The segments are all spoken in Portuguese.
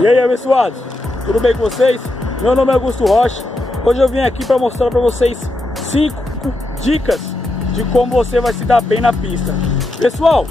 E aí, abençoados? Tudo bem com vocês? Meu nome é Augusto Rocha. Hoje eu vim aqui para mostrar para vocês cinco dicas de como você vai se dar bem na pista. Pessoal,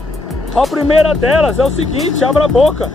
a primeira delas é o seguinte, abra a boca.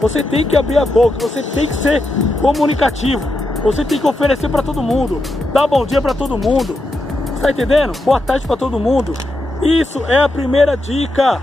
Você tem que abrir a boca, você tem que ser comunicativo. Você tem que oferecer para todo mundo, dar bom dia para todo mundo. Tá entendendo? Boa tarde para todo mundo. Isso é a primeira dica.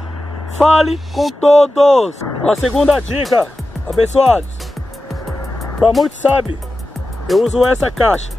Fale com todos. A segunda dica, abençoados. Para muitos sabe, eu uso essa caixa.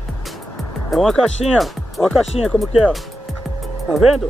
É uma caixinha, olha a caixinha como que é. Tá vendo?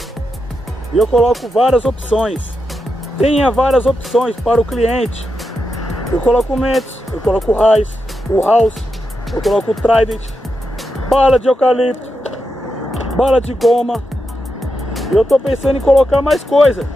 E eu coloco várias opções. Tenha várias opções para o cliente. Eu coloco o Mentos, eu coloco Raiz, o House, eu coloco Trident, bala de eucalipto, bala de goma. E eu tô pensando em colocar mais coisa.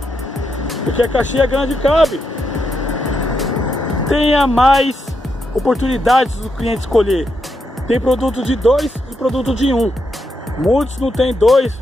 Porque a caixinha grande cabe. Tenha mais oportunidades do cliente escolher. Tem produto de dois e produto de um. Muitos não tem dois,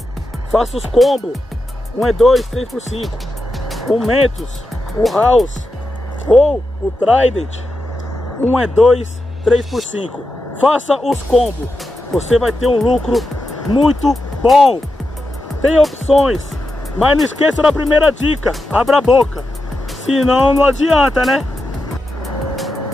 faça os combos. Um é dois, três por cinco. O Mentos, o House ou o Trident, um é dois, três por cinco. Faça os combos, você vai ter um lucro muito bom. Tem opções, mas não esqueça da primeira dica, abra a boca. Senão não adianta, né?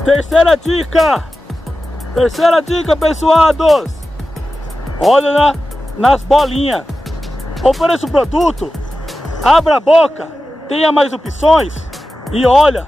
Terceira dica. Terceira dica, pessoados. Olha na, nas bolinhas. Ofereça o produto, abra a boca, tenha mais opções e olha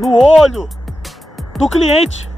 no olho do cliente.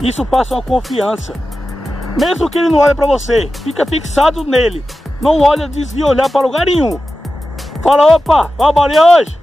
Isso passa uma confiança. Mesmo que ele não olhe para você, fica fixado nele. Não olha, desvia olhar para lugar nenhum. Fala, opa, vai a bolinha hoje?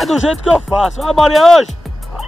É do jeito que eu faço. Vai a bolinha hoje?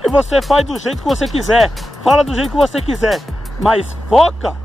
E você faz do jeito que você quiser. Fala do jeito que você quiser. Mas foca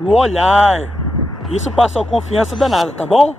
no olhar. Isso passa uma confiança danada, tá bom?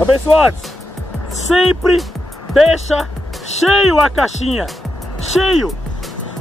Abençoados, sempre deixa cheio a caixinha. Cheio.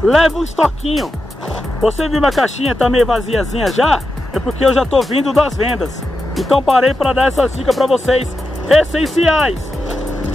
Leva um estoquinho. Você viu minha caixinha tá meio vaziazinha já? É porque eu já tô vindo das vendas. Então parei para dar essas dicas para vocês essenciais.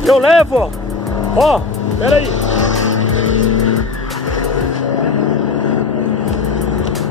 Eu levo, ó. Ó, pera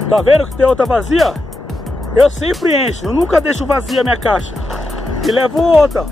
Tá vendo que tem outra vazia? Eu sempre encho, eu nunca deixo vazia a minha caixa. E levo outra.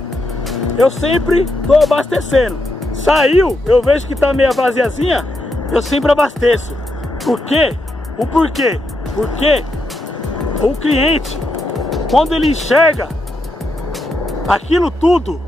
Eu sempre tô abastecendo. Saiu, eu vejo que tá meio vaziazinha, eu sempre abasteço. Por quê? O porquê? Porque o cliente, quando ele enxerga aquilo tudo,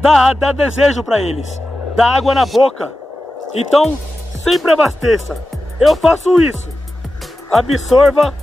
dá, dá desejo para eles, dá água na boca. Então, sempre abasteça. Eu faço isso absorva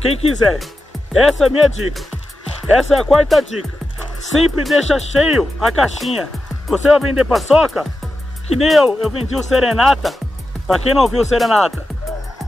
quem quiser. Essa é a minha dica. Essa é a quarta dica. Sempre deixa cheio a caixinha. Você vai vender paçoca? Que nem eu, eu vendi o Serenata. Pra quem não viu o Serenata,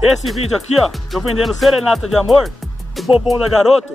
esse vídeo aqui, ó, eu vendendo Serenata de Amor, o bobão da garoto.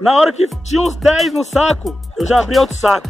Na hora que tinha uns 10 no saco, eu já abri outro saco.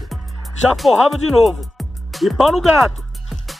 Já forrava de novo. E pau no gato.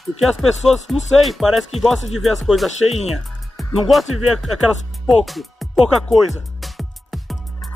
Porque as pessoas, não sei, parece que gostam de ver as coisas cheinhas. Não gosto de ver aquelas pouco, pouca coisa.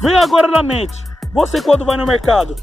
Vem agora na mente. Você quando vai no mercado,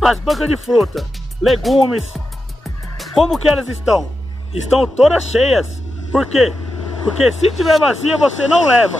as bancas de fruta, legumes, como que elas estão? Estão todas cheias. Por quê? Porque se tiver vazia você não leva.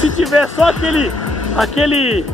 Se tiver só aquele aquele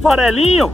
farelinho,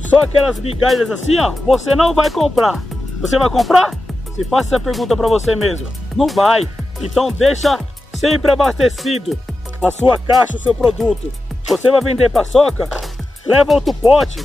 só aquelas migalhas assim, ó, você não vai comprar. Você vai comprar? Se faça essa pergunta para você mesmo. Não vai. Então deixa sempre abastecido a sua caixa, o seu produto. Você vai vender paçoca? Leva outro pote.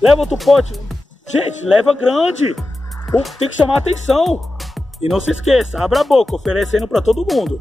Leva outro pote. Gente, leva grande. Tem que chamar atenção. E não se esqueça, abra a boca, oferecendo para todo mundo.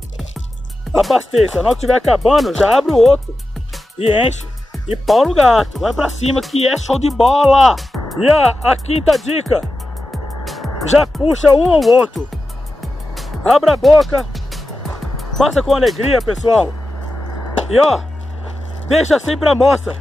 Abasteça. Na hora que estiver acabando, já abre o outro. E enche. E pau no gato. Vai para cima que é show de bola. E a, a quinta dica. Já puxa um ou outro. Abra a boca, faça com alegria, pessoal. E ó, deixa sempre a mostra.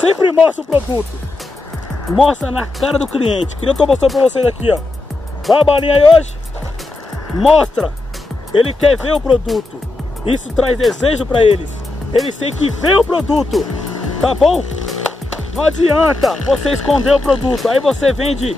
Sempre mostra o produto. Mostra na cara do cliente. Que eu tô mostrando pra vocês aqui, ó. Vai a balinha aí hoje? Mostra. Ele quer ver o produto. Isso traz desejo para eles. Eles têm que ver o produto. Tá bom? Não adianta você esconder o produto. Aí você vende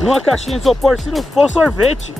numa caixinha de isopor se não for sorvete.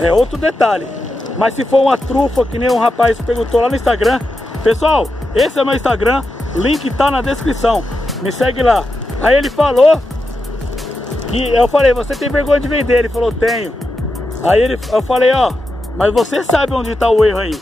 É outro detalhe. Mas se for uma trufa, que nem um rapaz perguntou lá no Instagram, pessoal, esse é meu Instagram, link tá na descrição, me segue lá. Aí ele falou que eu falei, você tem vergonha de vender? Ele falou, tenho. Aí ele, eu falei, ó, mas você sabe onde está o erro aí.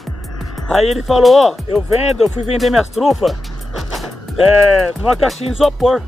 Aí ele falou, ó, eu vendo, eu fui vender minhas trufas é, numa caixinha de isopor.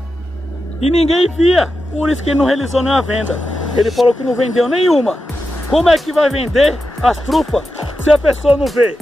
E ninguém via, por isso que ele não realizou nenhuma venda. Ele falou que não vendeu nenhuma. Como é que vai vender as trufas se a pessoa não vê?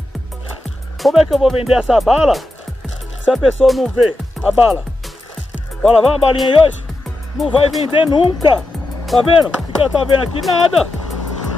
Como é que eu vou vender essa bala se a pessoa não vê a bala? Fala, vamos uma balinha aí hoje? Não vai vender nunca. Tá vendo? O que ela tá vendo aqui? Nada.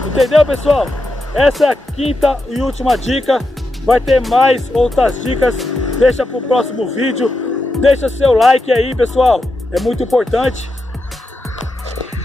Entendeu, pessoal? Essa é a quinta e última dica. Vai ter mais outras dicas. Deixa pro próximo vídeo. Deixa seu like aí, pessoal. É muito importante.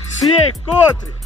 Se encontre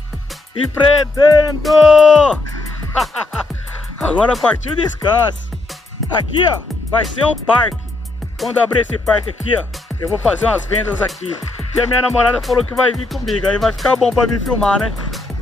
empreendendo. Agora partiu descanso. Aqui, ó, vai ser um parque. Quando abrir esse parque aqui, ó, eu vou fazer umas vendas aqui. E a minha namorada falou que vai vir comigo. Aí vai ficar bom para me filmar, né?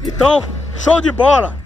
Então, show de bola.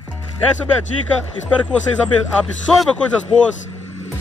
Essa é a minha dica. Espero que vocês absorvam coisas boas.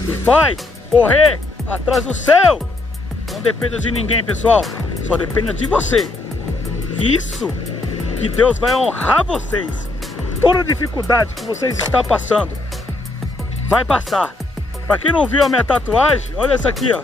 E vai correr atrás do céu. Não dependa de ninguém, pessoal. Só dependa de você. Isso que Deus vai honrar vocês. Toda dificuldade que vocês estão passando vai passar. Para quem não viu a minha tatuagem, olha essa aqui, ó.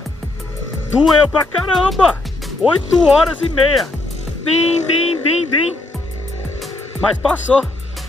Doeu pra caramba. 8 horas e meia. Dim, dim, dim, dim. Mas passou.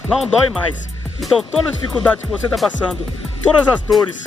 Não dói mais. Então todas as dificuldades que você está passando, todas as dores,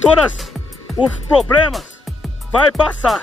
todos os problemas, vai passar.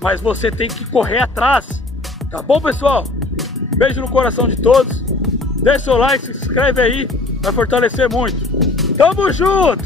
Mas você tem que correr atrás. Tá bom, pessoal? Beijo no coração de todos. Deixa seu like, se inscreve aí. Vai fortalecer muito. Tamo junto!